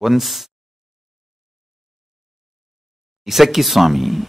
happens? Isaki Swami,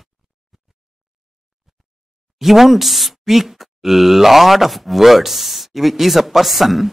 he won't speak lot of words. He is a person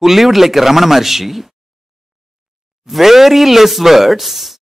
who lived like Ramana Maharshi, very less words,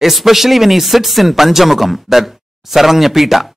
especially when he sits in Panchamukam, that Sarvanya Pita,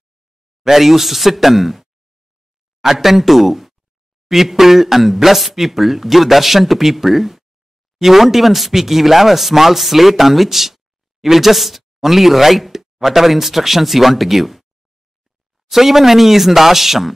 where he used to sit and attend to people and bless people, give darshan to people. He won't even speak. He will have a small slate on which he will just only write whatever instructions he want to give. So even when he is in the ashram,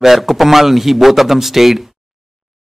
where Kuppammal and he both of them stayed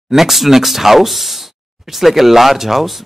next to next house, it's like a large house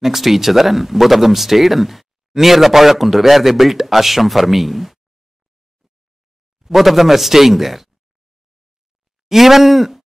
next to each other, and both of them stayed and near the Pavakundra, where they built ashram for me. Both of them were staying there. Even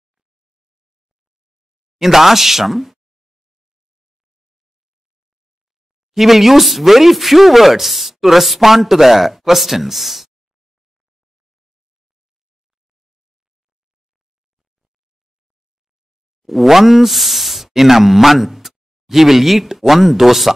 in the ashram, he will use very few words to respond to the questions. Once in a month, he will eat one dosa.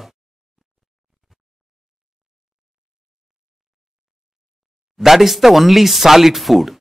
That is the only solid food.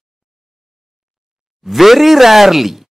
Very rarely,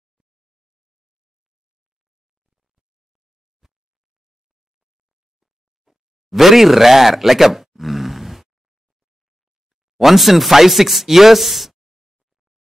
very rare, like a hmm, once in five, six years,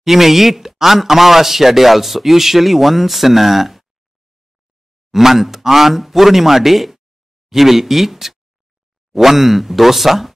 he may eat on Amavasya day also. Usually once in a month. On Purnima day, he will eat one dosa.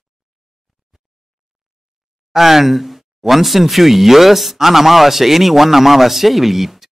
And once in few years on Amavasya, any one Amavasya, he will eat.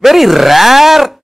Very rare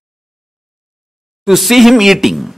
to see him eating.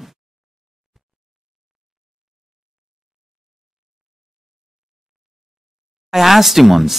I asked him once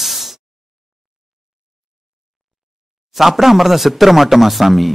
சாப்பிடாம இருந்தா செத்துற மாட்டோமா சாமி?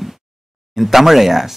In Tamil I ask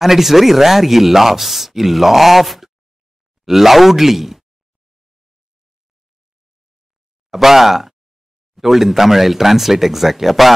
and it is very rare he laughs he laughed loudly அப்பா told in Tamil I translate exactly அப்பா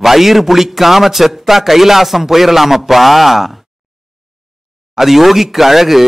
வயிறு புளிக்காம செத்தா கைலாசம் போயிடலாமப்பா அது யோகிக்கு அழகு.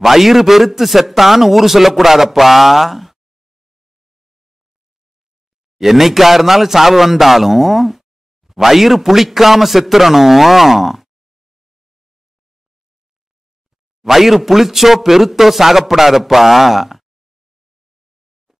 வயிறு பெருத்து செத்தான்னு ஊரு சொல்லக்கூடாதப்பா. என்னைக்கா இருந்தாலும் சாவு வந்தாலும் வயிறு புளிக்காம செத்துறணும். வயிறு புளிச்சோ பெருத்தோ சாகப்படாதப்பா.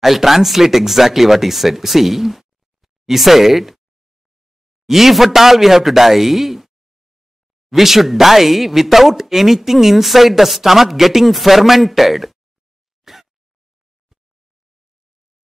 I translate exactly what is said see he said at all we have to die we should die without anything inside the stomach getting fermented.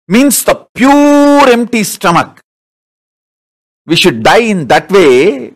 Means the pure empty stomach. We should die in that way,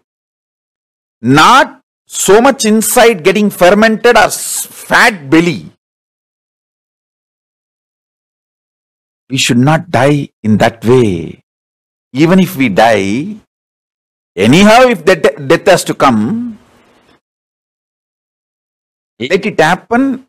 not so much inside getting fermented or fat belly. We should not die in that way. Even if we die, anyhow, if that death has to come, let it happen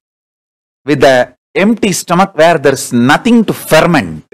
with the empty stomach where there's nothing to ferment.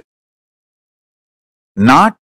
Not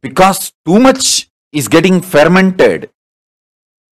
because too much is getting fermented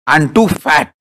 and too fat.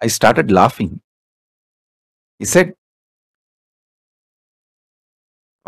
I started laughing. He said,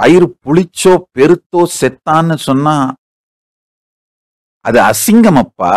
பயிர் புளிச்சோ பெருத்தோ செத்தான்னு சொன்னா அது அசிங்கம் அப்பா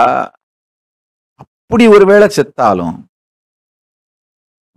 அப்படி ஒருவேளை செத்தாலும்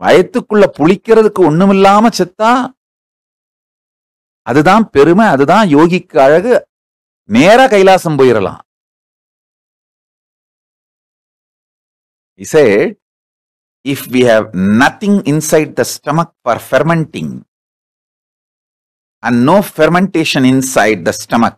வயத்துக்குள்ள புளிக்கிறதுக்கு ஒண்ணுமில்லாம செத்தா அதுதான் பெருமை அதுதான் யோகிக்கு அழகு. நேரா கைலாசம் போயிடலாம் இசை if we have nothing inside the stomach for fermenting and no fermentation inside the stomach,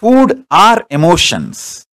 food are emotions.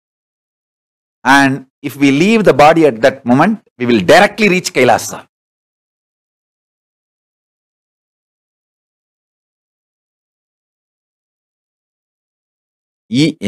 And if we leave the body at that moment, we will directly reach Kailasa.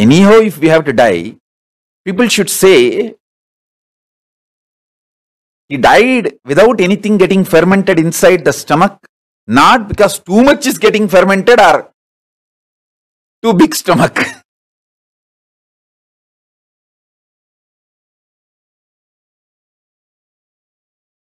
Anyhow, if we have to die, people should say, He died without anything getting fermented inside the stomach, not because too much is getting fermented or too big stomach.